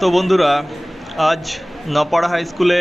তো বন্ধুরা, আজ নপাড়া হাই স্কুলে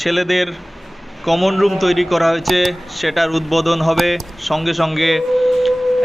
ছেলেদের কমন রুম তৈরি করা হয়েছে। সেটার উদ্বোধন হবে সঙ্গে সঙ্গে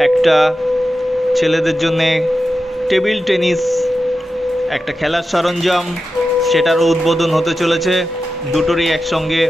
একটা ছেলেদের জন্যে টেবিল টেনিস, একটা খেলার সরঞ্জাম, সেটারও উদ্বোধন হতে চলেছে। দুটোরই একসঙ্গে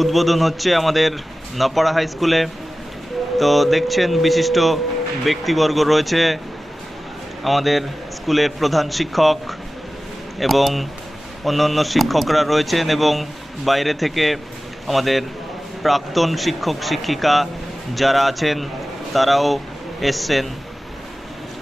উদ্বোধন হচ্ছে আমাদের নপাড়া হাই স্কুলে। তো দেখছেন, বিশিষ্ট ব্যক্তিবর্গ রয়েছে আমাদের স্কুলের প্রধান শিক্ষক এবং অন্য অন্য শিক্ষকরা রয়েছেন এবং বাইরে থেকে আমাদের প্রাক্তন শিক্ষক, শিক্ষিকা যারা আছেন, তারাও এসছেন।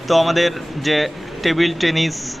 তো আমাদের যে টেবিল টেনিস,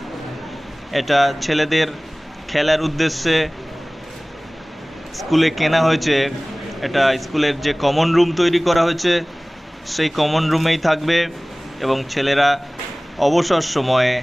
এটা ছেলেদের খেলার উদ্দেশ্যে স্কুলে কেনা হয়েছে। এটা স্কুলের যে কমন রুম তৈরি করা হয়েছে, সেই কমন রুমেই থাকবে এবং ছেলেরা অবসর সময়ে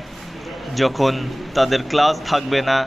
যখন তাদের ক্লাস থাকবে না,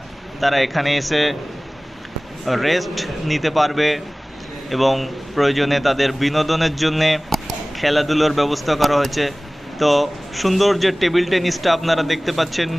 তারা এখানে এসে রেস্ট নিতে পারবে এবং প্রয়োজনে তাদের বিনোদনের জন্যে খেলাধুলোর ব্যবস্থা করা হয়েছে। তো সুন্দর যে টেবিল টেনিসটা আপনারা দেখতে পাচ্ছেন,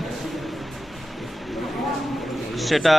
সেটা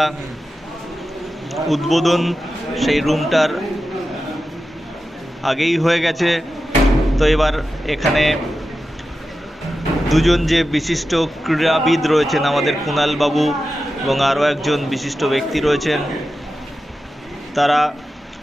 উদ্বোধন সেই রুমটার আগেই হয়ে গেছে। তো এবার এখানে দুজন যে বিশিষ্ট ক্রীড়াবিদ রয়েছেন, আমাদের কুণাল বাবু এবং আরও একজন বিশিষ্ট ব্যক্তি রয়েছেন, তারা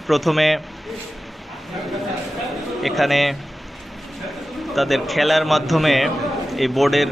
প্রথমে এখানে তাদের খেলার মাধ্যমে এই বোর্ডের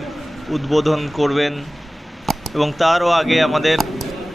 উদ্বোধন করবেন এবং তারও আগে আমাদের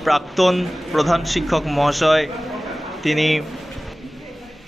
প্রাক্তন প্রধান শিক্ষক মহাশয়, তিনি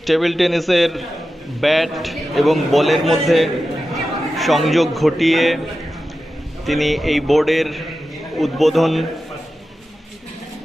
টেবিল টেনিসের ব্যাট এবং বলের মধ্যে সংযোগ ঘটিয়ে তিনি এই বোর্ডের উদ্বোধন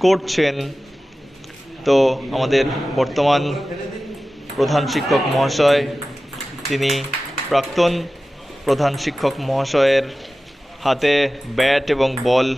করছেন। তো আমাদের বর্তমান প্রধান শিক্ষক মহাশয়, তিনি প্রাক্তন প্রধান শিক্ষক মহাশয়ের হাতে ব্যাট এবং বল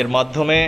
এর মাধ্যমে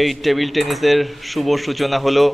এই টেবিল টেনিসের শুভ সূচনা হলো।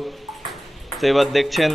তো এবার দেখছেন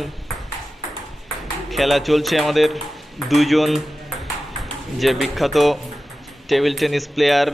খেলা চলছে আমাদের দুজন যে বিখ্যাত টেবিল টেনিস প্লেয়ার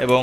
এবং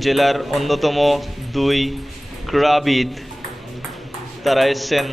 জেলার অন্যতম দুই ক্রীড়াবিদ তারা এসছেন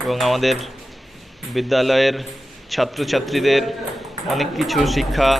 এবং আমাদের বিদ্যালয়ের ছাত্রছাত্রীদের অনেক কিছু শিক্ষা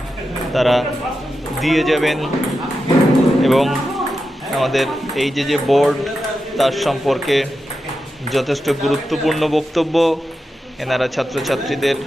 তারা দিয়ে যাবেন এবং আমাদের এই যে যে বোর্ড তার সম্পর্কে যথেষ্ট গুরুত্বপূর্ণ বক্তব্য এনারা ছাত্রছাত্রীদের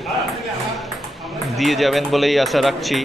দিয়ে যাবেন বলেই আশা রাখছি।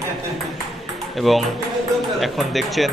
এবং এখন দেখছেন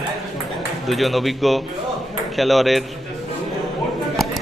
দুজন অভিজ্ঞ খেলোয়াড়ের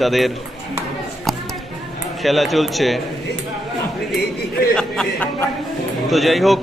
তাদের খেলা চলছে। তো যাই হোক,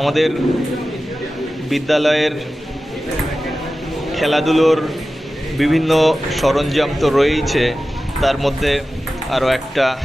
আমাদের বিদ্যালয়ের খেলাধুলোর বিভিন্ন সরঞ্জাম তো রয়েইছে। তার মধ্যে আরও একটা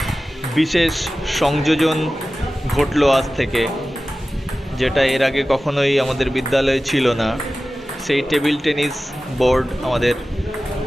বিশেষ সংযোজন ঘটলো আজ থেকে, যেটা এর আগে কখনোই আমাদের বিদ্যালয়ে ছিল না। সেই টেবিল টেনিস বোর্ড আমাদের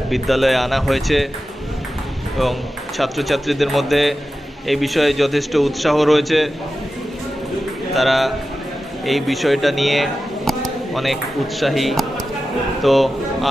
বিদ্যালয়ে আনা হয়েছে এবং ছাত্রছাত্রীদের মধ্যে এই বিষয়ে যথেষ্ট উৎসাহ রয়েছে। তারা এই বিষয়টা নিয়ে অনেক উৎসাহী। তো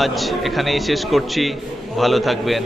আজ এখানেই শেষ করছি। ভালো থাকবেন।